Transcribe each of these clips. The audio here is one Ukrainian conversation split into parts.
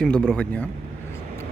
Всім доброго дня.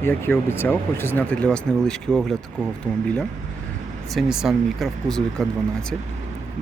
Як я обіцяв, хочу зняти для вас невеличкий огляд такого автомобіля. Це Nissan Micra в кузові К12.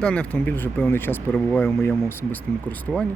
Даний автомобіль вже певний час перебуває у моєму особистому користуванні,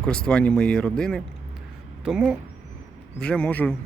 користуванні моєї родини. Тому вже можу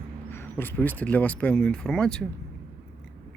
розповісти для вас певну інформацію,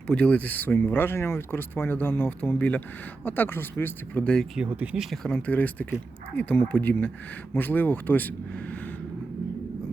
поділитися своїми враженнями від користування даного автомобіля, а також розповісти про деякі його технічні характеристики і тому подібне. Можливо, хтось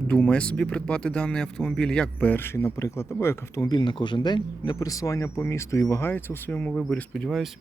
думає собі придбати даний автомобіль як перший, наприклад, або як автомобіль на кожен день для пересування по місту і вагається у своєму виборі. Сподіваюсь,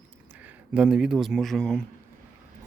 дане відео зможе вам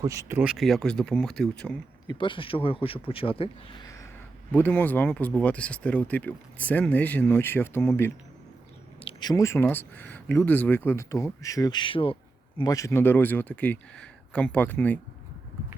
хоч трошки якось допомогти у цьому. І перше, з чого я хочу почати, будемо з вами позбуватися стереотипів. Це не жіночий автомобіль. Чомусь у нас люди звикли до того, що якщо бачать на дорозі отакий компактний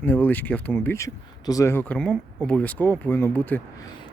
невеличкий автомобільчик, то за його кермом обов'язково повинна бути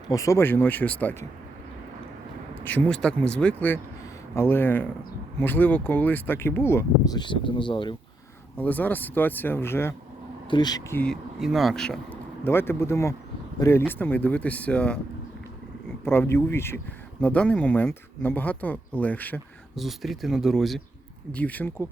особа жіночої статі. Чомусь так ми звикли, але можливо колись так і було за часів динозаврів. Але зараз ситуація вже трішки інакша. Давайте будемо реалістами і дивитися правді у вічі. На даний момент набагато легше зустріти на дорозі дівчинку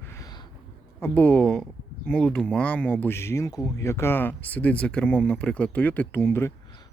або молоду маму, або жінку, яка сидить за кермом, наприклад, Toyota Тундри,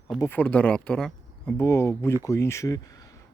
або Ford Raptor, або будь-якої іншої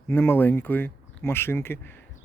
немаленької машинки,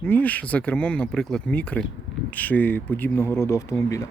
ніж за кермом, наприклад, мікри чи подібного роду автомобіля.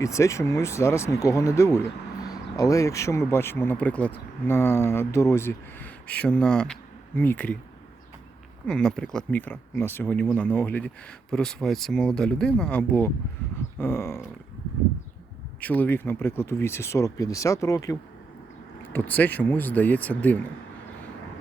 І це чомусь зараз нікого не дивує. Але якщо ми бачимо, наприклад, на дорозі, що на мікрі, ну, наприклад, мікра, у нас сьогодні вона на огляді, пересувається молода людина або е, чоловік, наприклад, у віці 40-50 років, то це чомусь здається дивним.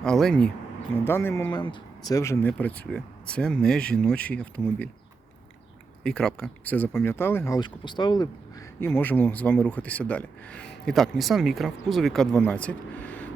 Але ні, на даний момент це вже не працює. Це не жіночий автомобіль. І крапка. Все запам'ятали, галочку поставили і можемо з вами рухатися далі. І так, Nissan Micra в кузові К12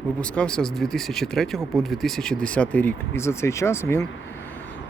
випускався з 2003 по 2010 рік. І за цей час він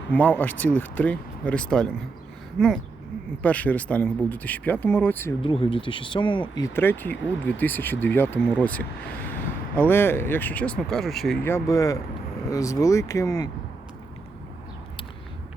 мав аж цілих три рестайлінги. Ну, перший рестайлінг був у 2005 році, другий у 2007 і третій у 2009 році. Але, якщо чесно кажучи, я би е, з великим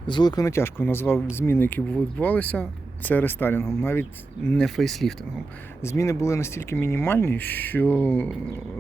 з великою натяжкою назвав зміни, які відбувалися, це рестайлінгом, навіть не фейсліфтингом. Зміни були настільки мінімальні, що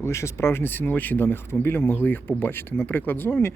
лише справжні цінувачі даних автомобілів могли їх побачити. Наприклад, зовні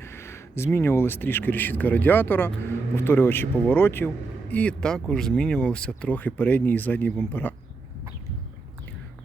змінювалася трішки решітка радіатора, повторювачі поворотів, і також змінювався трохи передній і задній бампера.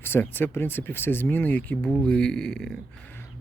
Все, це в принципі все зміни, які були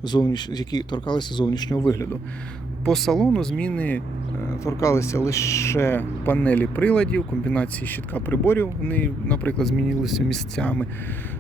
зовніш... які торкалися зовнішнього вигляду. По салону зміни е, торкалися лише панелі приладів, комбінації щитка приборів. Вони, наприклад, змінилися місцями.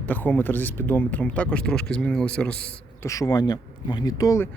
Тахометр зі спідометром. Також трошки змінилося розташування магнітоли. Е,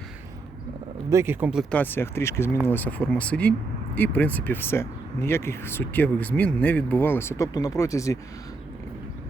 В деяких комплектаціях трішки змінилася форма сидінь. І, в принципі, все. Ніяких суттєвих змін не відбувалося. Тобто на протязі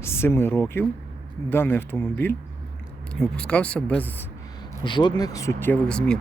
7 років даний автомобіль випускався без жодних суттєвих змін.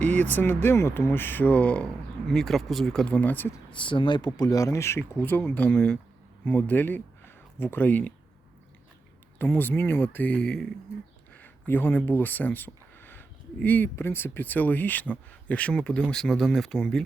І це не дивно, тому що мікро в кузові К12 це найпопулярніший кузов даної моделі в Україні. Тому змінювати його не було сенсу. І, в принципі, це логічно. Якщо ми подивимося на даний автомобіль,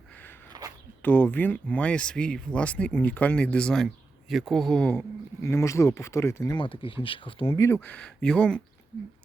то він має свій власний унікальний дизайн, якого неможливо повторити. Нема таких інших автомобілів. Його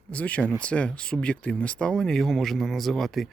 Звичайно, це суб'єктивне ставлення, його можна називати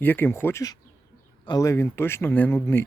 яким хочеш, але він точно не нудний.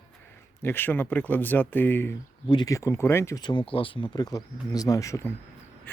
Якщо, наприклад, взяти будь-яких конкурентів цьому класу, наприклад, не знаю, що там,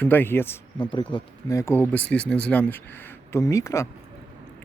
Hyundai Getz, наприклад, на якого без сліз не взглянеш, то мікра,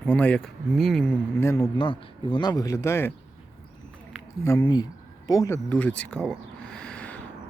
вона як мінімум не нудна, і вона виглядає, на мій погляд, дуже цікаво.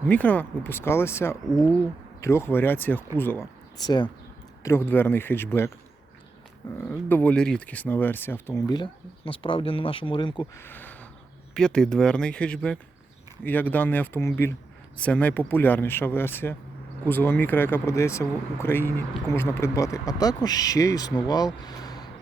Мікра випускалася у трьох варіаціях кузова. Це трьохдверний хетчбек. Е, Доволі рідкісна версія автомобіля, насправді на нашому ринку. П'ятидверний хетчбек, як даний автомобіль. Це найпопулярніша версія кузова мікро, яка продається в Україні, яку можна придбати. А також ще існував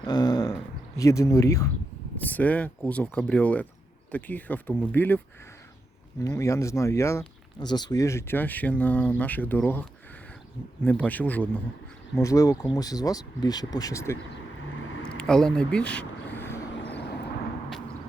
е, єдиноріг, це кузов кабріолет. Таких автомобілів, ну я не знаю, я за своє життя ще на наших дорогах не бачив жодного. Можливо, комусь із вас більше пощастить. Але найбільш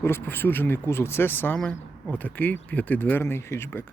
розповсюджений кузов це саме отакий п'ятидверний хетчбек.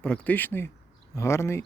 Практичний, гарний,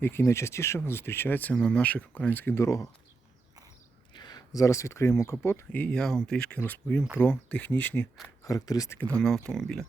який найчастіше зустрічається на наших українських дорогах. Зараз відкриємо капот і я вам трішки розповім про технічні характеристики даного автомобіля.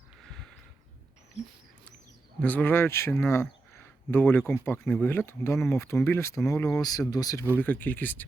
Незважаючи на доволі компактний вигляд, в даному автомобілі встановлювалася досить велика кількість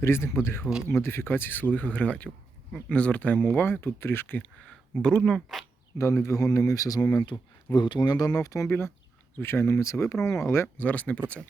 різних модифікацій силових агрегатів. Не звертаємо уваги, тут трішки брудно. Даний двигун не мився з моменту виготовлення даного автомобіля. Звичайно, ми це виправимо, але зараз не про це.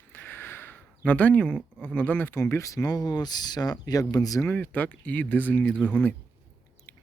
На, дані, на даний автомобіль встановлювалися як бензинові, так і дизельні двигуни.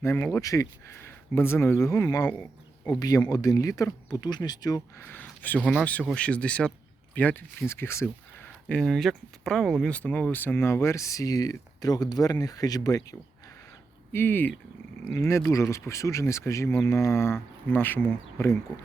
Наймолодший бензиновий двигун мав об'єм 1 літр потужністю всього-навсього 65 кінських сил. Е, Як правило, він встановився на версії трьохдверних хетчбеків. І не дуже розповсюджений, скажімо, на нашому ринку.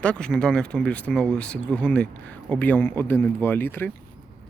Також на даний автомобіль встановлювалися двигуни об'ємом 1,2 літри.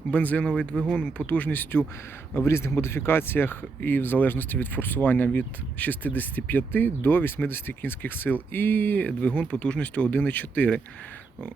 Бензиновий двигун потужністю в різних модифікаціях і в залежності від форсування від 65 до 80 кінських сил, і двигун потужністю 1,4.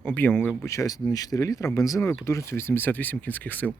Об'ємом, я вибачаюсь, 1,4 літра, бензиновий потужністю 88 кінських сил.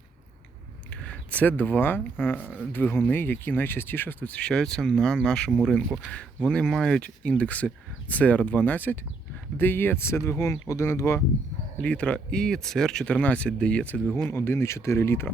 Це два е, двигуни, які найчастіше зустрічаються на нашому ринку. Вони мають індекси CR12 DE, це двигун 1,2 літра, і CR14 DE, це двигун 1,4 літра.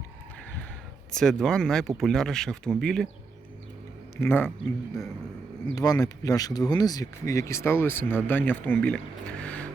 Це два найпопулярніші автомобілі, на, е, два найпопулярніших двигуни, які ставилися на дані автомобілі.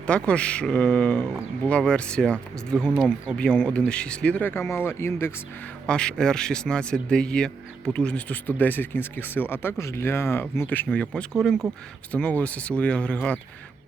Також е, була версія з двигуном об'ємом 1,6 літра, яка мала індекс HR16DE потужністю 110 кінських сил, а також для внутрішнього японського ринку встановлювався силовий агрегат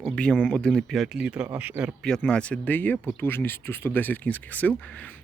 об'ємом 1,5 літра HR15DE потужністю 110 кінських сил,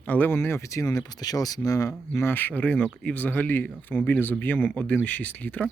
але вони офіційно не постачалися на наш ринок. І взагалі автомобілі з об'ємом 1,6 літра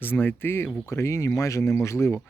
знайти в Україні майже неможливо.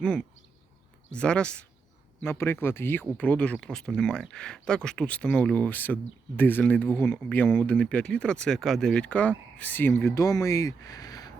Ну, Зараз, наприклад, їх у продажу просто немає. Також тут встановлювався дизельний двигун об'ємом 1,5 літра, це К9К, всім відомий.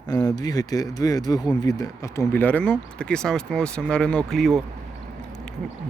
Е, Двигун від автомобіля Renault. Такий самий встановився на Renault Clio.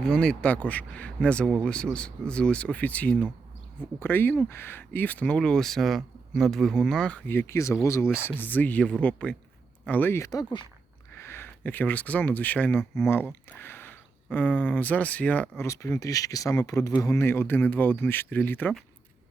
Вони також не завозились офіційно в Україну і встановлювалися на двигунах, які завозилися з Європи. Але їх також, як я вже сказав, надзвичайно мало. Е, Зараз я розповім трішки саме про двигуни 1,2-1,4 літра.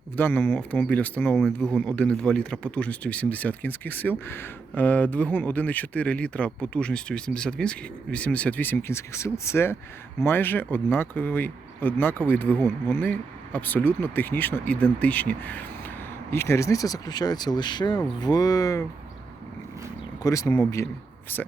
В даному автомобілі встановлений двигун 1,2 літра потужністю 80 кінських сил. Е, Двигун 1,4 літра потужністю 80 88 кінських сил це майже однаковий, однаковий двигун. Вони абсолютно технічно ідентичні. Їхня різниця заключається лише в корисному об'ємі. Все.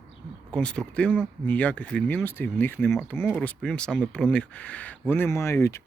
Конструктивно ніяких відмінностей в них нема. Тому розповім саме про них. Вони мають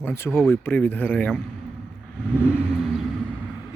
ланцюговий привід ГРМ.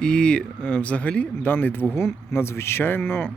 І е, взагалі даний двигун надзвичайно,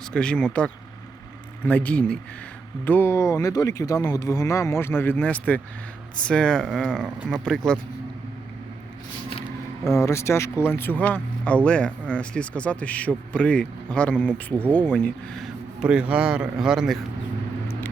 скажімо так, надійний. До недоліків даного двигуна можна віднести це, е, наприклад, е, розтяжку ланцюга, але слід сказати, що при гарному обслуговуванні, при гарних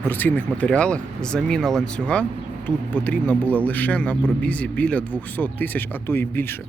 розцінних матеріалах заміна ланцюга тут потрібна була лише на пробізі біля 200 тисяч, а то і більше.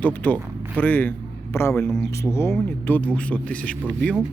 Тобто при правильному обслуговуванні до 200 тисяч пробігу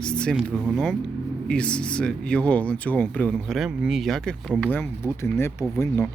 з цим двигуном і з його ланцюговим приводом ГРМ ніяких проблем бути не повинно.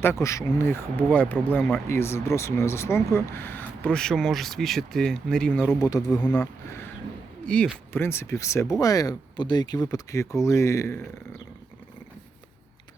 Також у них буває проблема із дросельною заслонкою, про що може свідчити нерівна робота двигуна. І, в принципі, все. Буває по деякі випадки, коли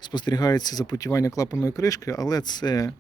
спостерігається запотівання клапаної кришки, але це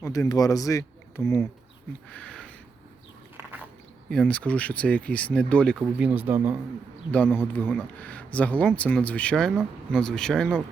один-два рази, тому я не скажу, що це якийсь недолік або мінус даного, даного двигуна. Загалом це надзвичайно, надзвичайно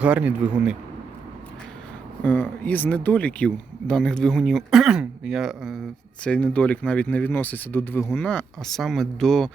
гарні двигуни. Е, Із недоліків даних двигунів, я, е, цей недолік навіть не відноситься до двигуна, а саме до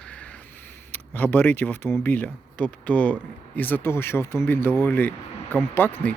габаритів автомобіля. Тобто, із-за того, що автомобіль доволі компактний,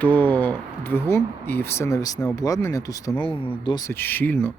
то двигун і все навісне обладнання тут встановлено досить щільно.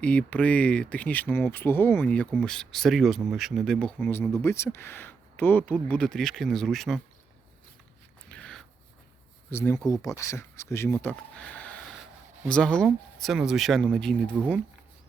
І при технічному обслуговуванні, якомусь серйозному, якщо не дай Бог воно знадобиться, то тут буде трішки незручно з ним колупатися, скажімо так. Взагалом це надзвичайно надійний двигун.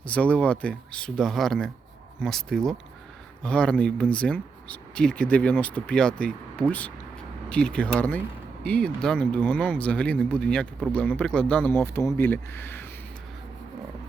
Заливати сюди гарне мастило, гарний бензин, тільки 95-й пульс, тільки гарний. І даним двигуном взагалі не буде ніяких проблем. Наприклад, в даному автомобілі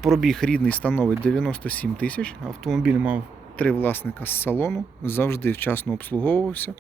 пробіг рідний становить 97 тисяч. Автомобіль мав три власника з салону, завжди вчасно обслуговувався,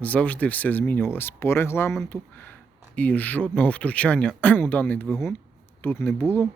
завжди все змінювалось по регламенту. І жодного втручання у даний двигун тут не було.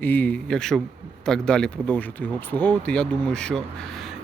І якщо так далі продовжувати його обслуговувати, я думаю, що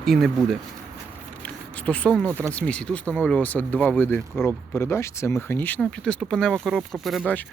і не буде. Стосовно трансмісії, тут встановлювалося два види коробок передач: це механічна п'ятиступенева коробка передач,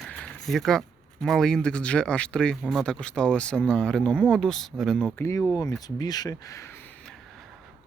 яка мала індекс GH3. Вона також ставилася на Renault Modus, Renault Clio, Mitsubishi.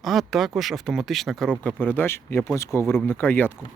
А також автоматична коробка передач японського виробника Ятко.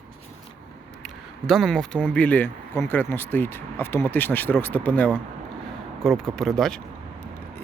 В даному автомобілі конкретно стоїть автоматична чотирьохстепенева коробка передач.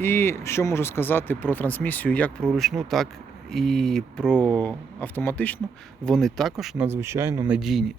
І що можу сказати про трансмісію як про ручну, так і про автоматичну, вони також надзвичайно надійні.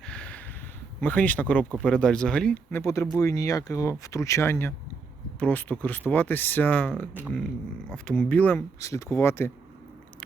Механічна коробка передач взагалі не потребує ніякого втручання. Просто користуватися автомобілем, слідкувати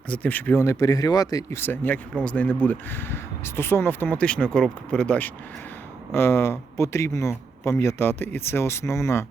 за тим, щоб його не перегрівати, і все, ніяких проблем з нею не буде. Стосовно автоматичної коробки передач, е, потрібно пам'ятати, і це основна,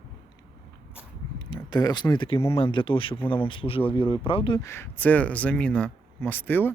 основний такий момент для того, щоб вона вам служила вірою і правдою, це заміна мастила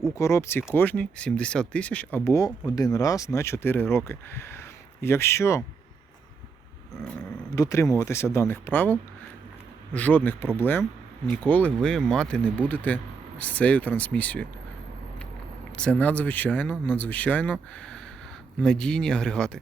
у коробці кожні 70 тисяч або один раз на 4 роки. Якщо е, дотримуватися даних правил, жодних проблем ніколи ви мати не будете з цією трансмісією. Це надзвичайно, надзвичайно надійні агрегати.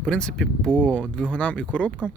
В принципі, по двигунам і коробкам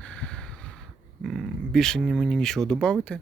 більше ні- мені нічого додати,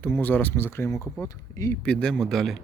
тому зараз ми закриємо капот і підемо далі.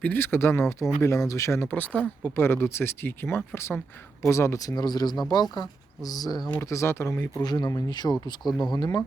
Підвізка даного автомобіля надзвичайно проста. Попереду це стійки Макферсон, позаду це нерозрізна балка з амортизаторами і пружинами. Нічого тут складного нема.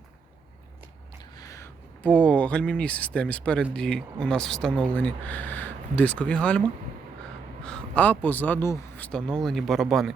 По гальмівній системі спереді у нас встановлені дискові гальма, а позаду встановлені барабани.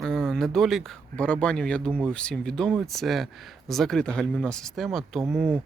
Е, Недолік барабанів, я думаю, всім відомий. Це закрита гальмівна система, тому,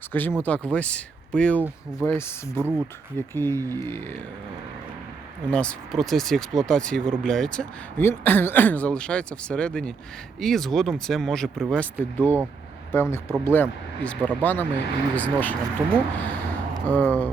скажімо так, весь пил, весь бруд, який е, у нас в процесі експлуатації виробляється, він залишається всередині. І згодом це може привести до певних проблем із барабанами і зношенням. Тому е,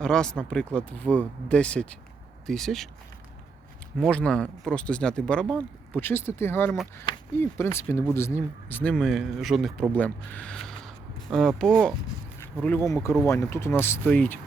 раз, наприклад, в 10 тисяч можна просто зняти барабан, почистити гальма, і, в принципі, не буде з, ним, з ними жодних проблем. Е, По рульовому керуванню тут у нас стоїть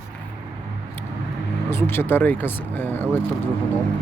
зубчата рейка з е, електродвигуном.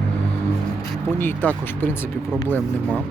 По ній також, в принципі, проблем нема.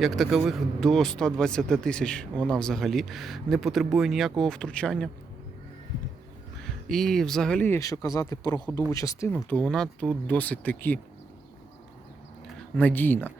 Як такових до 120 тисяч вона взагалі не потребує ніякого втручання. І взагалі, якщо казати про ходову частину, то вона тут досить таки надійна.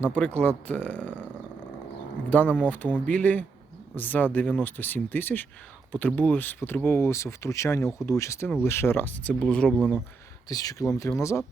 Наприклад, е, в даному автомобілі за 97 тисяч потребувалося, втручання у ходову частину лише раз. Це було зроблено тисячу кілометрів назад.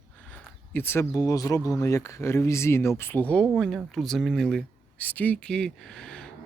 І це було зроблено як ревізійне обслуговування. Тут замінили стійки,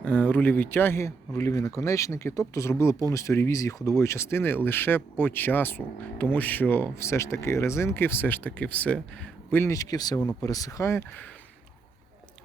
е, рульові тяги, рульові наконечники, тобто зробили повністю ревізії ходової частини лише по часу, тому що все ж таки резинки, все ж таки все пильнички, все воно пересихає.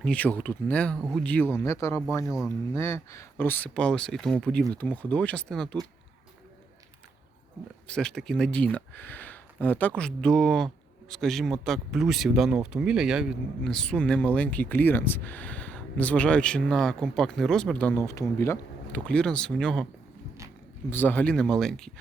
Нічого тут не гуділо, не тарабанило, не розсипалося і тому подібне. Тому ходова частина тут все ж таки надійна. Е, Також до, скажімо так, плюсів даного автомобіля я віднесу немаленький кліренс. Незважаючи на компактний розмір даного автомобіля, то кліренс в нього взагалі не маленький.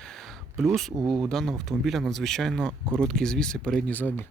Плюс у даного автомобіля надзвичайно короткі звіси передні задніх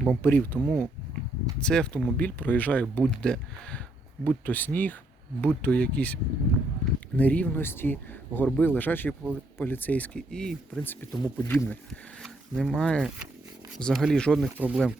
бамперів. Тому цей автомобіль проїжджає будь-де. Будь то сніг, будь то якісь нерівності, горби, лежачі поліцейські і, в принципі, тому подібне. Немає Взагалі жодних проблем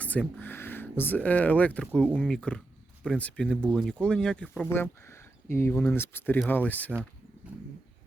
з цим. З е, електрикою у мікр, в принципі, не було ніколи ніяких проблем, і вони не спостерігалися.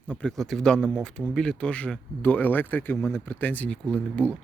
Наприклад, і в даному автомобілі теж до електрики в мене претензій ніколи не було.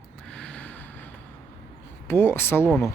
По салону.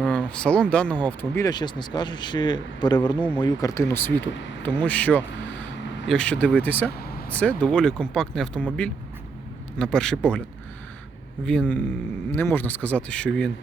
Е, Салон даного автомобіля, чесно скажучи, перевернув мою картину світу. Тому що, якщо дивитися, це доволі компактний автомобіль на перший погляд. Він не можна сказати, що він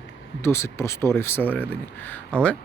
досить просторий всередині. Але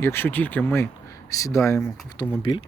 якщо тільки ми сідаємо в автомобіль,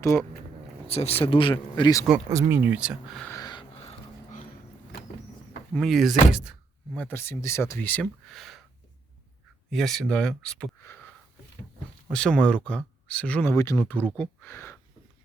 то це все дуже різко змінюється. Мій зріст 1,78 м. Я сідаю спок... Ось моя рука. Сиджу на витягнуту руку.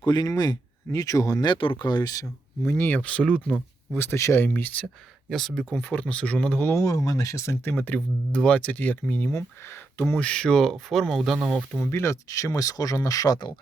Коліньми нічого не торкаюся. Мені абсолютно вистачає місця. Я собі комфортно сижу над головою. У мене ще сантиметрів 20 як мінімум, тому що форма у даного автомобіля чимось схожа на шаттл.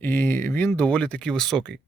І він доволі таки високий.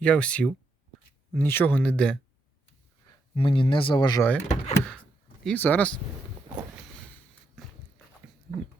Я сів, нічого не де. Мені не заважає. І зараз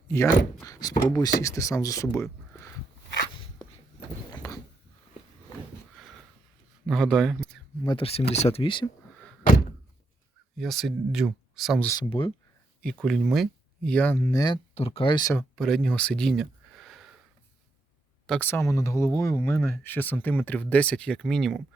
я спробую сісти сам за собою. Нагадаю, метр сімдесят вісім. Я сиджу сам за собою, і коліньми я не торкаюся переднього сидіння. Так само над головою у мене ще сантиметрів 10 як мінімум.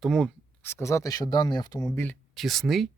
Тому сказати, що даний автомобіль тісний,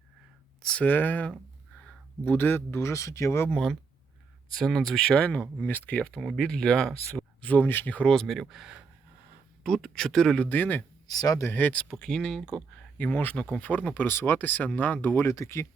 це буде дуже суттєвий обман. Це надзвичайно вмісткий автомобіль для зовнішніх розмірів. Тут чотири людини сяде геть спокійненько і можна комфортно пересуватися на доволі такі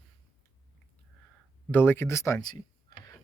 далекі дистанції.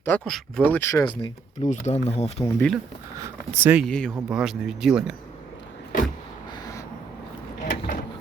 Також величезний плюс даного автомобіля це є його багажне відділення.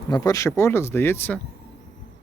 На перший погляд здається,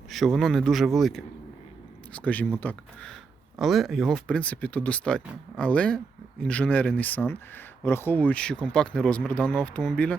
що воно не дуже велике, скажімо так. Але його, в принципі, то достатньо. Але інженери Nissan, враховуючи компактний розмір даного автомобіля,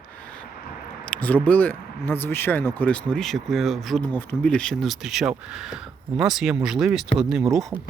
зробили надзвичайно корисну річ, яку я в жодному автомобілі ще не зустрічав. У нас є можливість одним рухом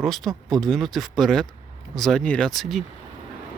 просто подвинути вперед задній ряд сидінь.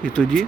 І тоді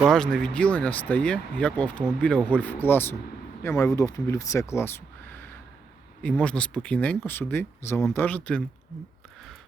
багажне відділення стає як у автомобіля гольф класу. Я маю в виду автомобілів С класу. І можна спокійненько сюди завантажити,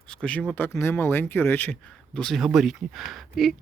скажімо так, немаленькі речі, досить габаритні. І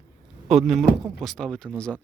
одним рухом поставити назад.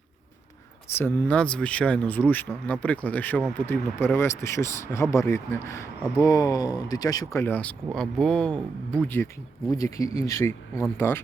Це надзвичайно зручно. Наприклад, якщо вам потрібно перевезти щось габаритне, або дитячу коляску, або будь-який, будь-який інший вантаж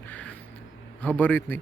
габаритний,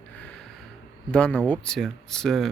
дана опція це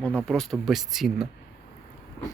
вона просто безцінна.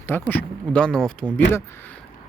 Також у даного автомобіля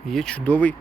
є чудовий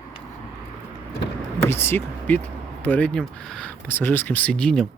відсік під переднім пасажирським сидінням,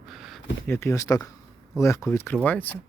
який ось так легко відкривається.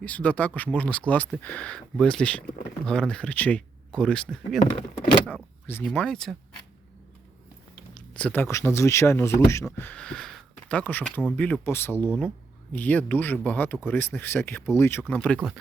І сюди також можна скласти безліч гарних речей корисних. Він знімається. Це також надзвичайно зручно. Також автомобілю по салону є дуже багато корисних всяких поличок. Наприклад,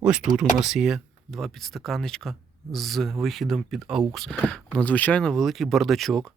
ось тут у нас є два підстаканничка з вихідом під AUX. Надзвичайно великий бардачок.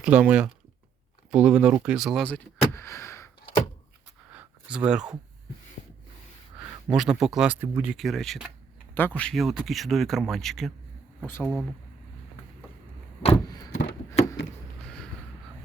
Туди моя половина руки залазить. Зверху можна покласти будь-які речі. Також є отакі чудові карманчики по салону.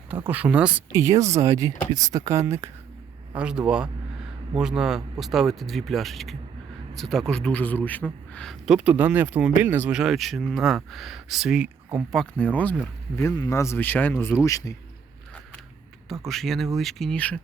Також у нас є ззаді підстаканник аж два. Можна поставити дві пляшечки. Це також дуже зручно. Тобто даний автомобіль, незважаючи на свій компактний розмір, він надзвичайно зручний. Також є невеличкі ніші.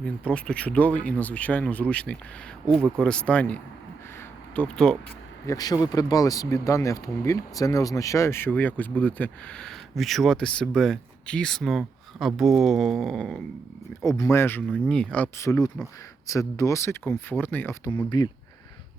Він просто чудовий і надзвичайно зручний у використанні. Тобто, якщо ви придбали собі даний автомобіль, це не означає, що ви якось будете відчувати себе тісно або обмежено. Ні, абсолютно. Це досить комфортний автомобіль,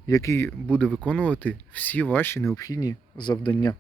який буде виконувати всі ваші необхідні завдання.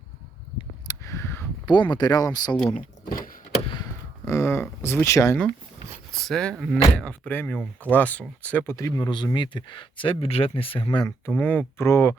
По матеріалам салону. Е, Звичайно, Це не авпреміум класу, це потрібно розуміти. Це бюджетний сегмент. Тому про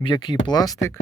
м'який пластик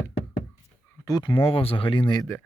тут мова взагалі не йде.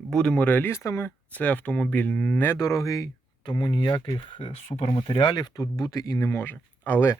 Будемо реалістами, це автомобіль недорогий, тому ніяких е, суперматеріалів тут бути і не може. Але,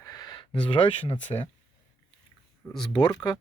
незважаючи на це, зборка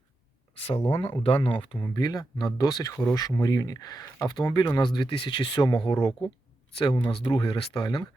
салона у даного автомобіля на досить хорошому рівні. Автомобіль у нас 2007 року, це у нас другий рестайлінг,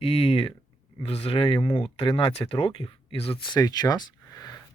і вже йому 13 років, і за цей час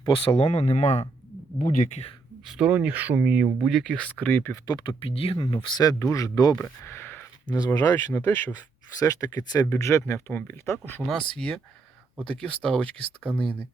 по салону нема будь-яких сторонніх шумів, будь-яких скрипів, тобто підігнано все дуже добре. Незважаючи на те, що все ж таки це бюджетний автомобіль. Також у нас є отакі вставочки з тканини.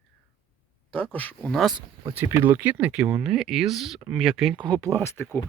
Також у нас оці підлокітники вони із м'якенького пластику,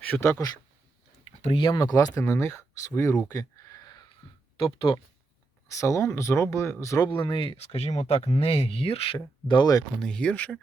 що також приємно класти на них свої руки. Тобто салон зроблений, скажімо так, не гірше, далеко не гірше,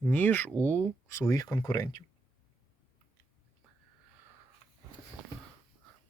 ніж у своїх конкурентів.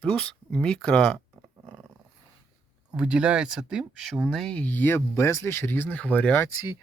Плюс мікро е, виділяється тим, що в неї є безліч різних варіацій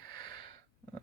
е,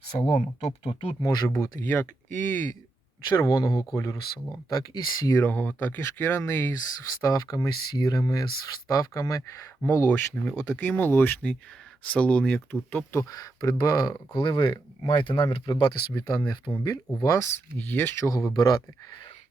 салону. Тобто тут може бути як і червоного кольору салон, так і сірого, так і шкіряний з вставками сірими, з вставками молочними. Отакий молочний салон, як тут. Тобто, придба... коли ви маєте намір придбати собі даний автомобіль, у вас є з чого вибирати.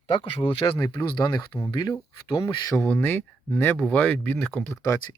Також величезний плюс даних автомобілів в тому, що вони не бувають бідних комплектацій.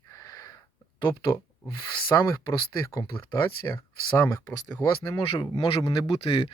Тобто, в самих простих комплектаціях, в самих простих, у вас не може, може не бути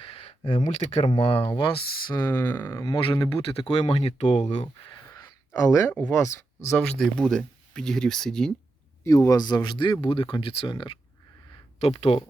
е, мультикерма, у вас е, може не бути такої магнітоли. Але у вас завжди буде підігрів сидінь, і у вас завжди буде кондиціонер. Тобто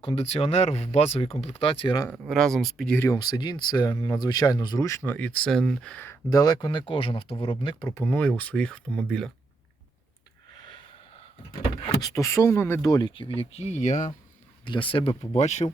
кондиціонер в базовій комплектації разом з підігрівом сидінь це надзвичайно зручно і це далеко не кожен автовиробник пропонує у своїх автомобілях. Стосовно недоліків, які я для себе побачив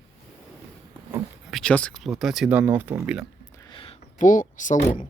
під час експлуатації даного автомобіля. По салону,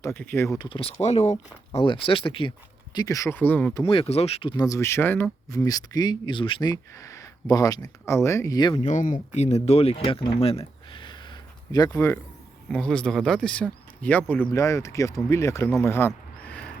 так як я його тут розхвалював, але все ж таки тільки що хвилину тому я казав, що тут надзвичайно вмісткий і зручний багажник. Але є в ньому і недолік, як на мене. Як ви могли здогадатися, я полюбляю такі автомобілі, як Renault Megane.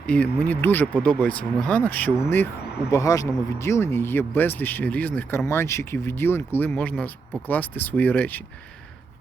І мені дуже подобається в Меганах, що у них у багажному відділенні є безліч різних карманчиків, відділень, коли можна покласти свої речі.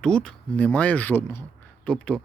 Тут немає жодного. Тобто,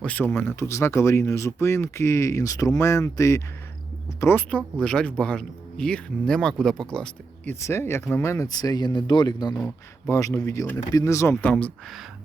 ось у мене тут знак аварійної зупинки, інструменти просто лежать в багажнику. Їх нема куди покласти. І це, як на мене, це є недолік даного багажного відділення. Під низом там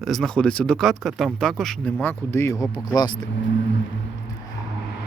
знаходиться докатка, там також нема куди його покласти.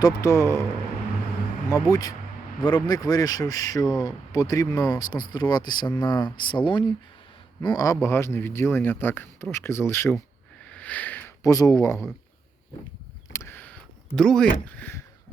Тобто, мабуть, виробник вирішив, що потрібно сконцентруватися на салоні, ну а багажне відділення так трошки залишив поза увагою. Другий,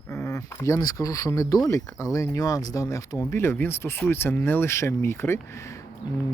е, я не скажу, що недолік, але нюанс даного автомобіля він стосується не лише мікри,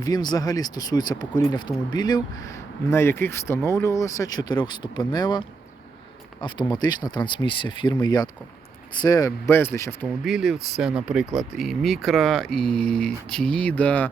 він взагалі стосується покоління автомобілів, на яких встановлювалася чотирьохступенева автоматична трансмісія фірми Ятко. Це безліч автомобілів, це, наприклад, і Мікра, і Тіїда,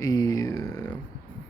і е,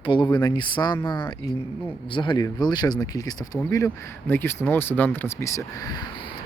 половина Нісана, і ну, взагалі величезна кількість автомобілів, на які встановилася дана трансмісія.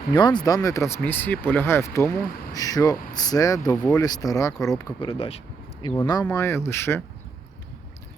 Нюанс даної трансмісії полягає в тому, що це доволі стара коробка передач. І вона має лише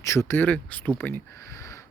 4 ступені.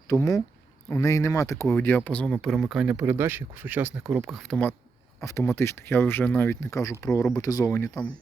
Тому у неї немає такого діапазону перемикання передач, як у сучасних коробках автомат, автоматичних. Я вже навіть не кажу про роботизовані там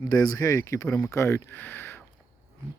DSG, які перемикають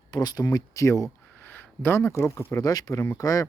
просто миттєво. Дана коробка передач перемикає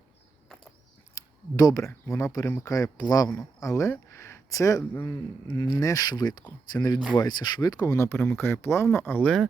добре, вона перемикає плавно, але це не швидко. Це не відбувається швидко, вона перемикає плавно, але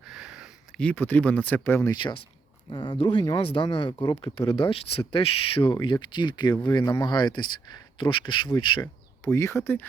їй потрібен на це певний час. Е, Другий нюанс даної коробки передач це те, що як тільки ви намагаєтесь трошки швидше поїхати,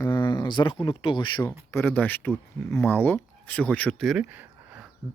е, за рахунок того, що передач тут мало, всього 4,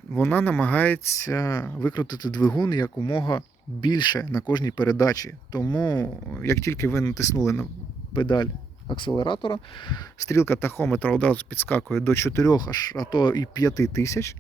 вона намагається викрутити двигун якомога більше на кожній передачі. Тому, як тільки ви натиснули на педаль акселератора. Стрілка тахометра одразу підскакує до 4 аж, а то і 5 тисяч,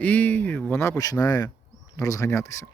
і вона починає розганятися.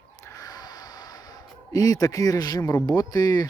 І такий режим роботи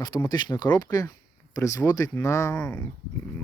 автоматичної коробки призводить на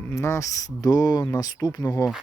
нас до наступного,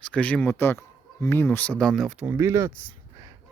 скажімо так, мінуса даного автомобіля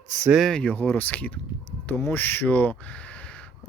це його розхід. Тому що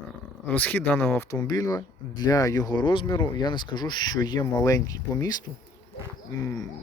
е, розхід даного автомобіля для його розміру, я не скажу, що є маленький по місту.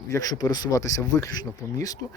Якщо пересуватися виключно по місту,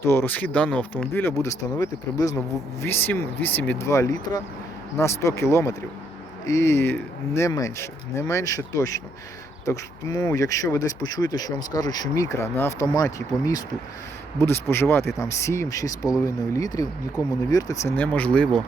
то розхід даного автомобіля буде становити приблизно 8-8,2 літра на 100 кілометрів. І не менше, не менше точно. Так, тому, якщо ви десь почуєте, що вам скажуть, що мікра на автоматі по місту буде споживати там 7-6,5 літрів, нікому не вірте, це неможливо.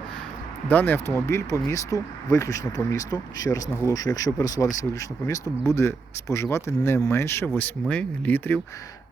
Даний автомобіль по місту, виключно по місту, ще раз наголошую, якщо пересуватися виключно по місту, буде споживати не менше 8 літрів,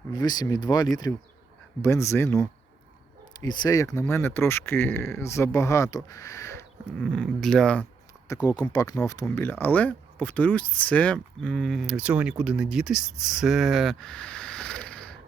8,2 літрів бензину. І це, як на мене, трошки забагато для такого компактного автомобіля. Але, повторюсь, це від цього нікуди не дітись. Це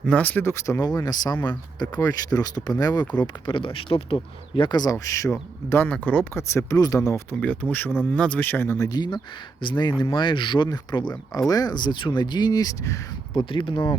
наслідок встановлення саме такої чотирьохступеневої коробки передач. Тобто, я казав, що дана коробка це плюс даного автомобіля, тому що вона надзвичайно надійна, з неї немає жодних проблем. Але за цю надійність потрібно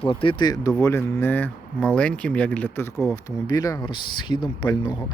платити доволі немаленьким, як для такого автомобіля, розхідом пального.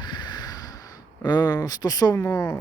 Е, Стосовно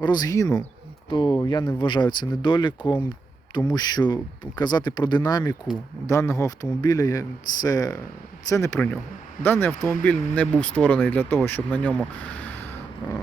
розгіну, то я не вважаю це недоліком, тому що казати про динаміку даного автомобіля це, це не про нього. Даний автомобіль не був створений для того, щоб на ньому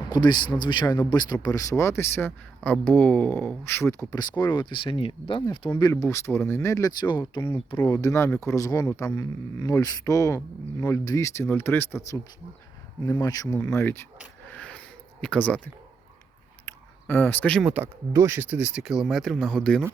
кудись надзвичайно швидко пересуватися або швидко прискорюватися. Ні, даний автомобіль був створений не для цього, тому про динаміку розгону там 0,100, 0,200, 0,300 тут нема чому навіть і казати. Е, Скажімо так, до 60 км на годину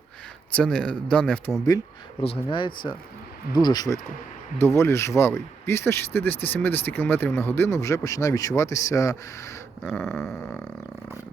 це не, даний автомобіль розганяється дуже швидко, доволі жвавий. Після 60-70 км на годину вже починає відчуватися е,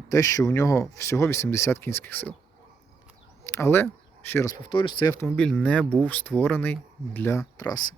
те, що у нього всього 80 кінських сил. Але, ще раз повторюсь, цей автомобіль не був створений для траси.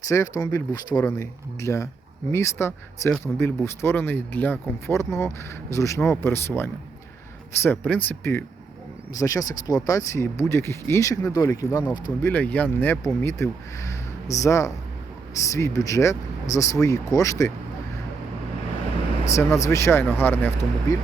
Цей автомобіль був створений для міста, цей автомобіль був створений для комфортного, зручного пересування. Все, в принципі, за час експлуатації будь-яких інших недоліків даного автомобіля я не помітив за свій бюджет, за свої кошти. Це надзвичайно гарний автомобіль.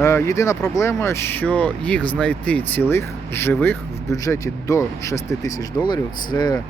Е, Єдина проблема, що їх знайти цілих, живих в бюджеті до 6 тисяч доларів, це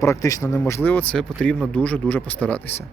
практично неможливо, це потрібно дуже-дуже постаратися.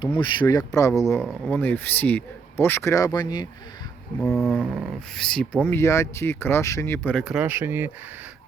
Тому що, як правило, вони всі пошкрябані, всі пом'яті, крашені, перекрашені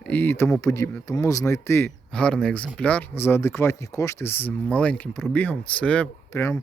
і тому подібне. Тому знайти гарний екземпляр за адекватні кошти з маленьким пробігом це прям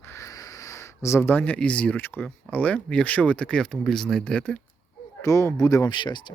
завдання із зірочкою. Але якщо ви такий автомобіль знайдете, то буде вам щастя.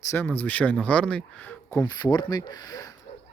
Це надзвичайно гарний, комфортний.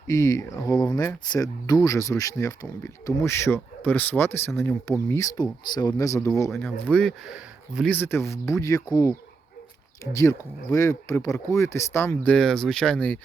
І головне, це дуже зручний автомобіль, тому що пересуватися на ньому по місту це одне задоволення. Ви влізете в будь-яку дірку, ви припаркуєтесь там, де звичайний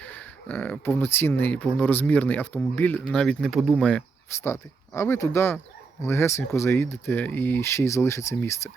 е, повноцінний, повнорозмірний автомобіль навіть не подумає встати. А ви туди легесенько заїдете і ще й залишиться місце.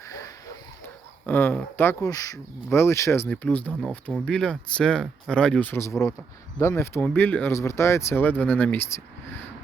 Е, Також величезний плюс даного автомобіля це радіус розворота. Даний автомобіль розвертається ледве не на місці.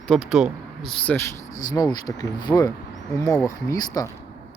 Тобто, все ж знову ж таки, в умовах міста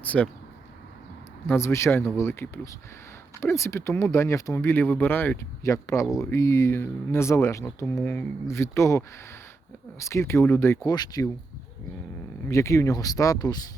це надзвичайно великий плюс. В принципі, тому дані автомобілі вибирають, як правило, і незалежно. Тому від того, скільки у людей коштів, який у нього статус,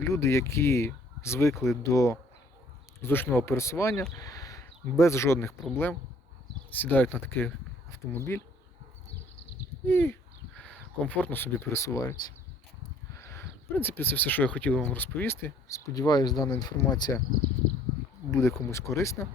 люди, які звикли до зручного пересування, без жодних проблем сідають на такий автомобіль і комфортно собі пересуваються. В принципі, це все, що я хотів вам розповісти. Сподіваюсь, дана інформація буде комусь корисна.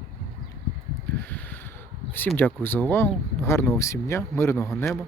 Всім дякую за увагу, гарного всім дня, мирного неба.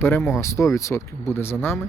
Перемога 100% буде за нами.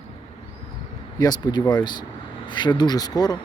Я сподіваюся, ще дуже скоро.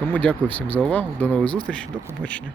Тому дякую всім за увагу. До нових зустрічей, до побачення.